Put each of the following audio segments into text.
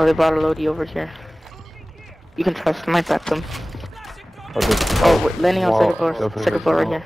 Oh, they brought a loadie over here. You can trust them, I bet them. Okay. Oh, wait, landing on second floor. definitely Second floor right here.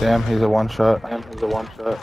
Damn, he's a one shot. Damn, he's a one shot.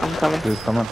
I'm coming. He's coming.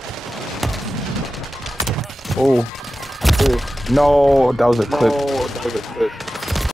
Oh. No, that was a clip. No, that was a clip.